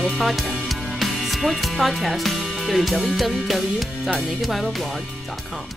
Bible Podcast. Support this podcast, go to www.nakedbibleblog.com.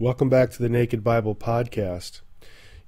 Welcome back to the Naked Bible Podcast.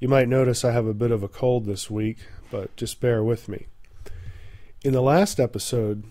You might notice I have a bit of a cold this week, but just bear with me. In the last episode,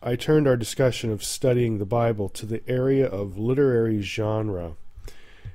I turned our discussion of studying the Bible to the area of literary genre.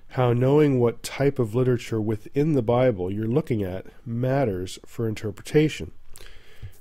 How knowing what type of literature within the Bible you're looking at matters for interpretation.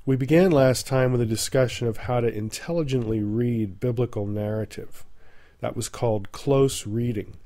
We began last time with a discussion of how to intelligently read biblical narrative. That was called close reading.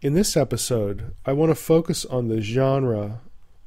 In this episode, I want to focus on the genre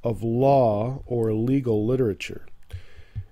of law or legal literature.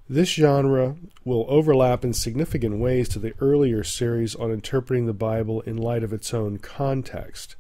This genre will overlap in significant ways to the earlier series on interpreting the Bible in light of its own context,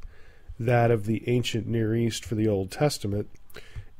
that of the ancient Near East for the Old Testament,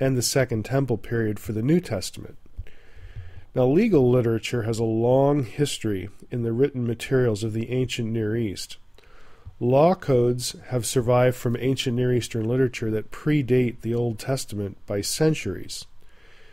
and the Second Temple period for the New Testament. Now, legal literature has a long history in the written materials of the ancient Near East. Law codes have survived from ancient Near Eastern literature that predate the Old Testament by centuries.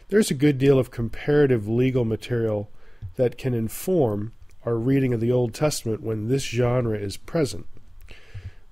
There's a good deal of comparative legal material that can inform our reading of the Old Testament when this genre is present.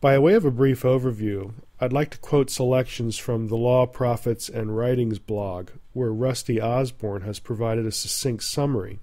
By way of a brief overview, I'd like to quote selections from the Law, Prophets, and Writings blog, where Rusty Osborne has provided a succinct summary.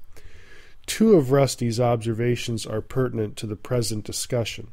Two of Rusty's observations are pertinent to the present discussion.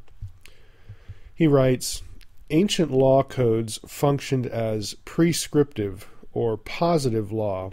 He writes Ancient law codes functioned as prescriptive or positive law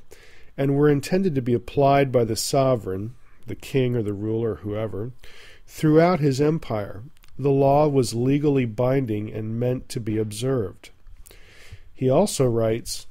and were intended to be applied by the sovereign, the king or the ruler, whoever, throughout his empire the law was legally binding and meant to be observed. He also writes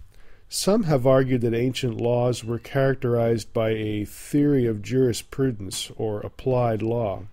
Some have argued that ancient laws were characterized by a theory of jurisprudence or applied law.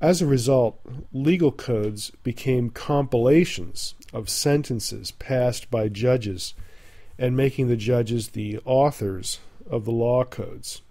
As a result, legal codes became compilations of sentences passed by judges and making the judges the authors of the law codes.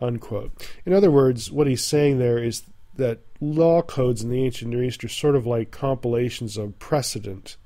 Unquote. In other words, what he's saying there is that law codes in the ancient Near East are sort of like compilations of precedent,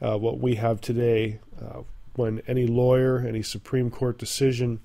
uh, what we have today. Uh, when any lawyer, any Supreme Court decision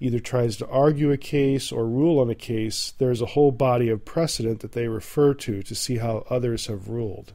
either tries to argue a case or rule on a case, there's a whole body of precedent that they refer to to see how others have ruled.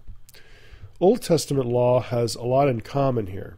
Old Testament law has a lot in common here.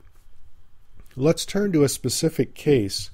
Let's turn to a specific case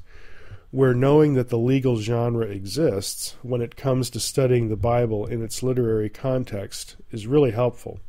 where knowing that the legal genre exists when it comes to studying the Bible in its literary context is really helpful.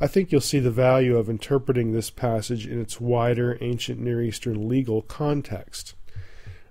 I think you'll see the value of interpreting this passage in its wider ancient Near Eastern legal context.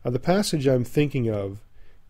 Now, the passage I'm thinking of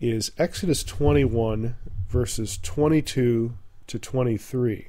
is Exodus 21, verses 22 to 23.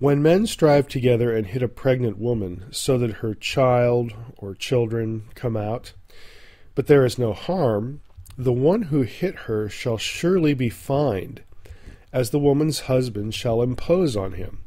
When men strive together and hit a pregnant woman so that her child or children come out, but there is no harm, the one who hit her shall surely be fined, as the woman's husband shall impose on him,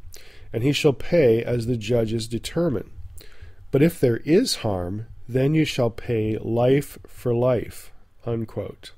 and he shall pay as the judges determine. But if there is harm, then you shall pay life for life. Unquote.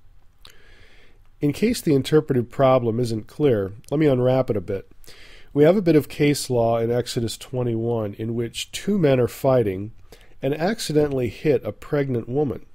In case the interpretive problem isn't clear, let me unwrap it a bit. We have a bit of case law in Exodus 21 in which two men are fighting and accidentally hit a pregnant woman.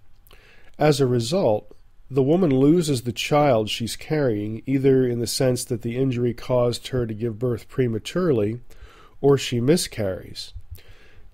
As a result, the woman loses the child she's carrying, either in the sense that the injury caused her to give birth prematurely, or she miscarries.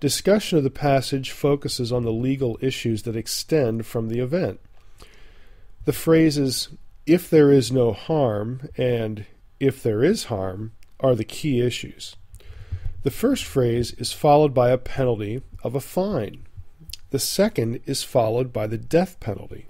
Discussion of the passage focuses on the legal issues that extend from the event. The phrases, if there is no harm, and if there is harm, are the key issues. The first phrase is followed by a penalty of a fine. The second is followed by the death penalty.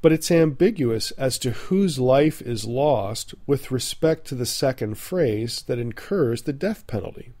But it's ambiguous as to whose life is lost with respect to the second phrase that incurs the death penalty.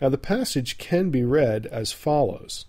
Now, the passage can be read as follows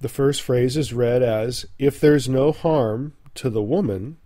The first phrase is read as, If there's no harm to the woman,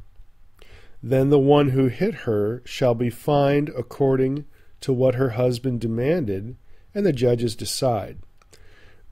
then the one who hit her shall be fined according to what her husband demanded, and the judges decide.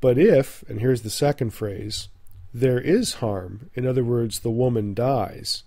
But if, and here's the second phrase, there is harm, in other words, the woman dies,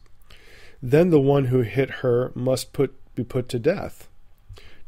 then the one who hit her must put, be put to death.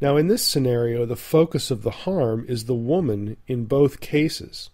Now, in this scenario, the focus of the harm is the woman in both cases.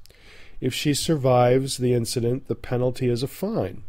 If she survives the incident, the penalty is a fine.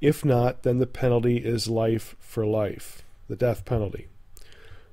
If not, then the penalty is life for life, the death penalty.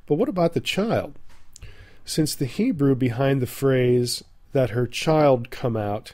But what about the child? Since the Hebrew behind the phrase, that her child come out,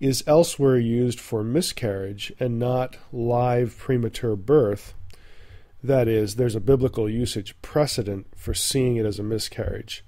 is elsewhere used for miscarriage and not live premature birth, that is, there's a biblical usage precedent for seeing it as a miscarriage,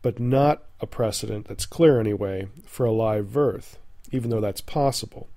but not a precedent that's clear anyway for a live birth, even though that's possible.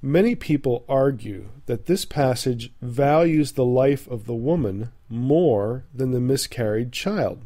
Many people argue that this passage values the life of the woman more than the miscarried child,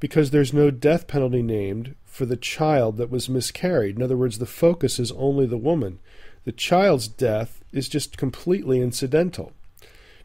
because there's no death penalty named for the child that was miscarried. In other words, the focus is only the woman. The child's death is just completely incidental.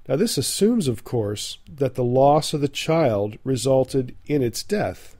Now, this assumes, of course, that the loss of the child resulted in its death.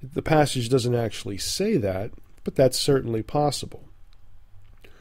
The passage doesn't actually say that, but that's certainly possible.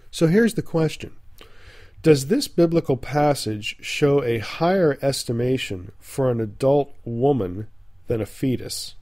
So here's the question Does this biblical passage show a higher estimation for an adult woman than a fetus?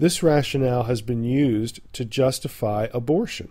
This rationale has been used to justify abortion,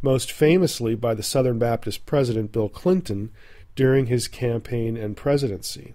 most famously by the Southern Baptist President Bill Clinton during his campaign and presidency.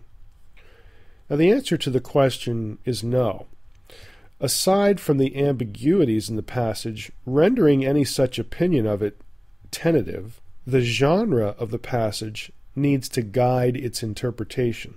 Now, the answer to the question is no. Aside from the ambiguities in the passage rendering any such opinion of it tentative, the genre of the passage needs to guide its interpretation.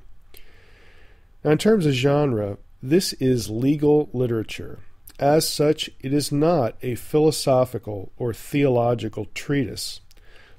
Now, in terms of genre, this is legal literature. As such, it is not a philosophical or theological treatise.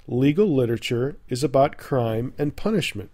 Legal literature is about crime and punishment.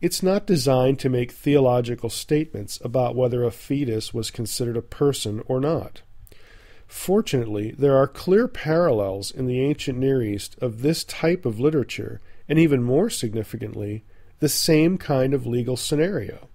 It's not designed to make theological statements about whether a fetus was considered a person or not. Fortunately, there are clear parallels in the ancient Near East of this type of literature, and even more significantly, the same kind of legal scenario.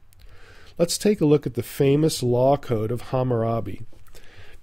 Let's take a look at the famous law code of Hammurabi.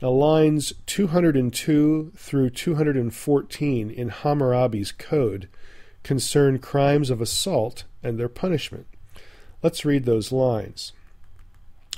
Now, lines 202 through 214 in Hammurabi's code concern crimes of assault and their punishment. Let's read those lines.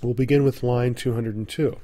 We'll begin with line 202.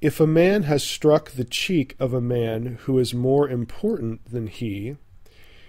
If a man has struck the cheek of a man who is more important than he,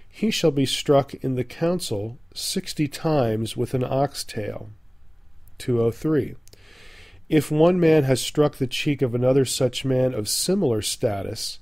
he shall be struck in the council sixty times with an ox tail. 203. If one man has struck the cheek of another such man of similar status,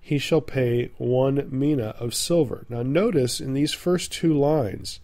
he shall pay one mina of silver. Now, notice in these first two lines,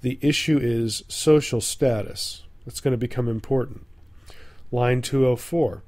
the issue is social status. That's going to become important. Line 204.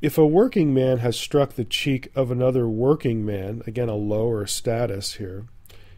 If a working man has struck the cheek of another working man, again a lower status here,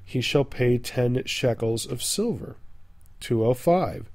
he shall pay ten shekels of silver. 205.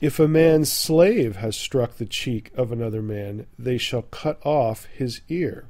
If a man's slave has struck the cheek of another man, they shall cut off his ear.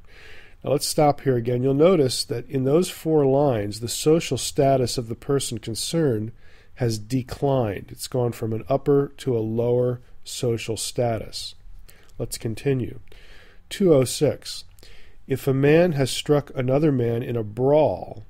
Now let's stop here again. You'll notice that in those four lines, the social status of the person concerned has declined. It's gone from an upper to a lower social status. Let's continue. 206. If a man has struck another man in a brawl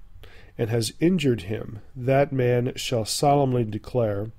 and has injured him, that man shall solemnly declare,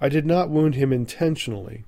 I did not wound him intentionally.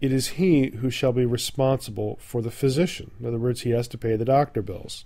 It is he who shall be responsible for the physician. In other words, he has to pay the doctor bills.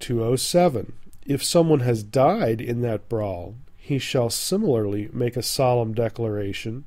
207. If someone has died in that brawl, he shall similarly make a solemn declaration.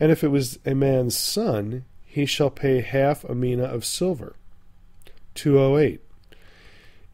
And if it was a man's son, he shall pay half a mina of silver. 208.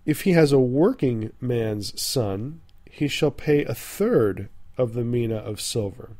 If he has a working man's son, he shall pay a third of the mina of silver.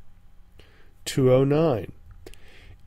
209.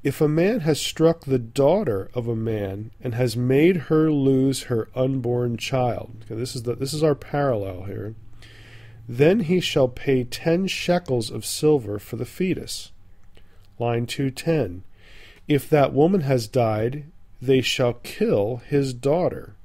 If a man has struck the daughter of a man and has made her lose her unborn child, okay, this is the, this is our parallel here. Then he shall pay ten shekels of silver for the fetus. Line 210. If that woman has died, they shall kill his daughter.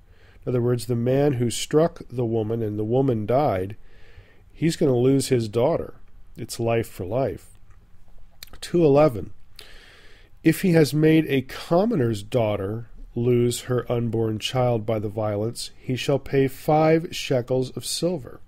In other words, the man who struck the woman and the woman died, he's going to lose his daughter. It's life for life. 211. If he has made a commoner's daughter lose her unborn child by the violence, he shall pay five shekels of silver.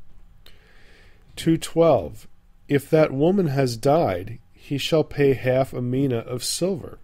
212. If that woman has died, he shall pay half a mina of silver.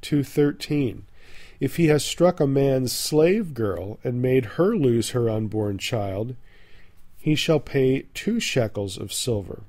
213. If he has struck a man's slave girl and made her lose her unborn child, he shall pay two shekels of silver.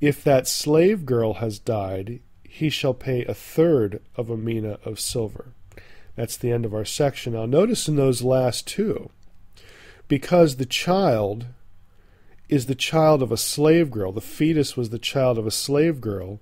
If that slave girl has died, he shall pay a third of a mina of silver. That's the end of our section. Now, notice in those last two, because the child is the child of a slave girl, the fetus was the child of a slave girl,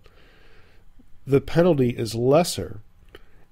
the penalty is lesser.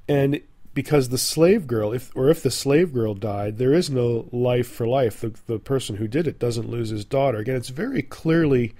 And because the slave girl, if or if the slave girl died, there is no life for life. The, the person who did it doesn't lose his daughter. Again, it's very clearly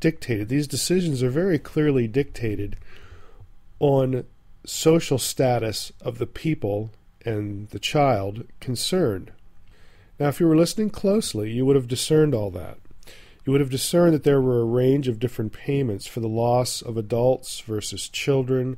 dictated. These decisions are very clearly dictated on social status of the people and the child concerned. Now, if you were listening closely, you would have discerned all that. You would have discerned that there were a range of different payments for the loss of adults versus children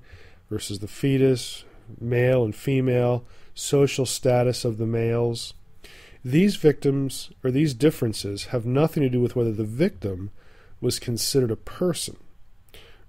versus the fetus, male and female, social status of the males. These victims, or these differences, have nothing to do with whether the victim was considered a person.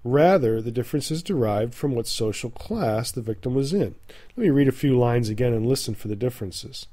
Rather, the difference is derived from what social class the victim was in. Let me read a few lines again and listen for the differences.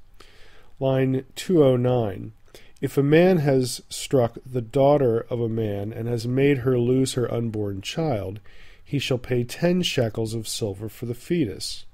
Line 209 If a man has struck the daughter of a man and has made her lose her unborn child, he shall pay ten shekels of silver for the fetus.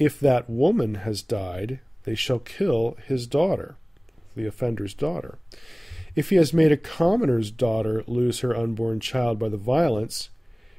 If that woman has died, they shall kill his daughter, the offender's daughter. If he has made a commoner's daughter lose her unborn child by the violence,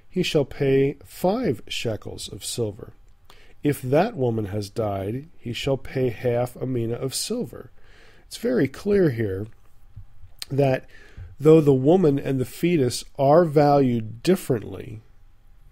he shall pay five shekels of silver. If that woman has died, he shall pay half a mina of silver. It's very clear here that though the woman and the fetus are valued differently,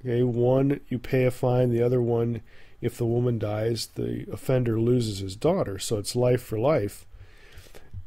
okay, one you pay a fine, the other one, if the woman dies, the offender loses his daughter, so it's life for life.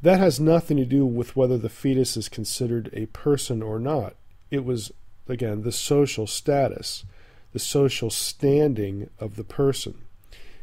That has nothing to do with whether the fetus is considered a person or not. It was, again, the social status, the social standing of the person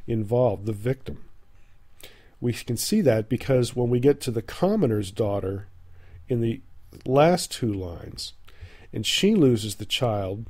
involved, the victim. We can see that because when we get to the commoner's daughter in the last two lines, and she loses the child,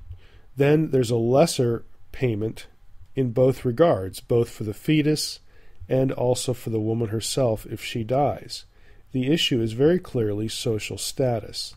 then there's a lesser payment in both regards, both for the fetus and also for the woman herself if she dies. The issue is very clearly social status.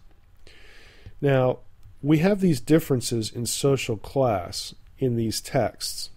Now, we have these differences in social class in these texts.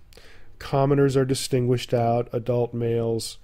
Commoners are distinguished out, adult males,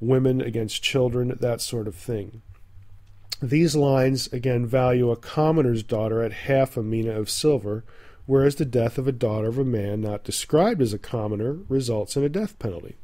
women against children, that sort of thing. These lines, again, value a commoner's daughter at half a mina of silver, whereas the death of a daughter of a man not described as a commoner results in a death penalty.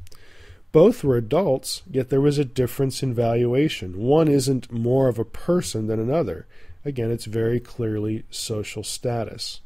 Both were adults, yet there was a difference in valuation. One isn't more of a person than another. Again, it's very clearly social status.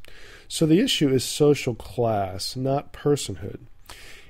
So the issue is social class, not personhood.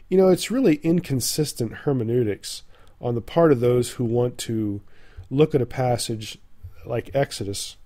You know, it's really inconsistent hermeneutics on the part of those who want to look at a passage like Exodus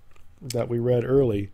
that we read early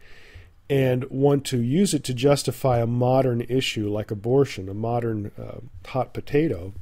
and want to use it to justify a modern issue like abortion, a modern uh, hot potato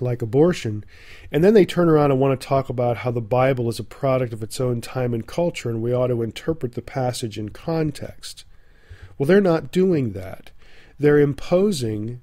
like abortion. And then they turn around and want to talk about how the Bible is a product of its own time and culture and we ought to interpret the passage in context. Well, they're not doing that. They're imposing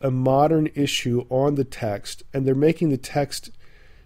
a modern issue on the text and they're making the text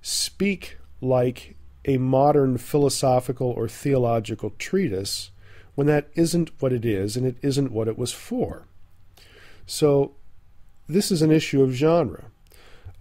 speak like a modern philosophical or theological treatise when that isn't what it is and it isn't what it was for. So, this is an issue of genre.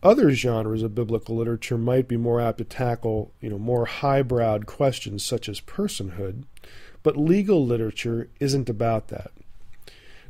Other genres of biblical literature might be more apt to tackle, you know, more highbrowed questions such as personhood, but legal literature isn't about that.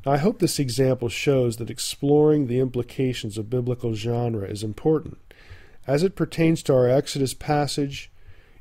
Now, I hope this example shows that exploring the implications of biblical genre is important. As it pertains to our Exodus passage,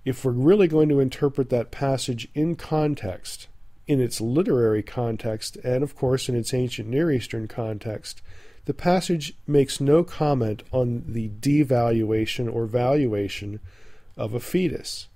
if we're really going to interpret that passage in context, in its literary context, and of course in its ancient Near Eastern context, the passage makes no comment on the devaluation or valuation of a fetus.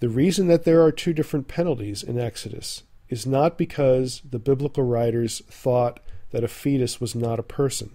The reason that there are two different penalties in Exodus is not because the biblical writers thought that a fetus was not a person.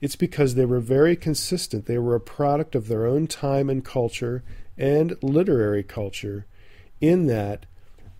It's because they were very consistent. They were a product of their own time and culture and literary culture, in that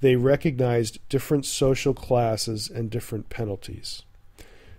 they recognized different social classes and different penalties.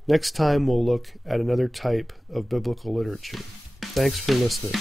Next time, we'll look at another type of biblical literature. Thanks for listening.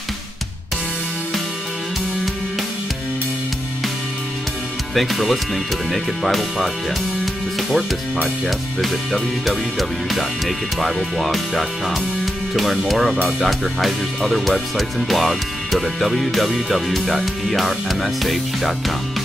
Thanks for listening to the Naked Bible Podcast. To support this podcast, visit www.nakedbibleblog.com. To learn more about Dr. Heiser's other websites and blogs, go to www.drmsh.com.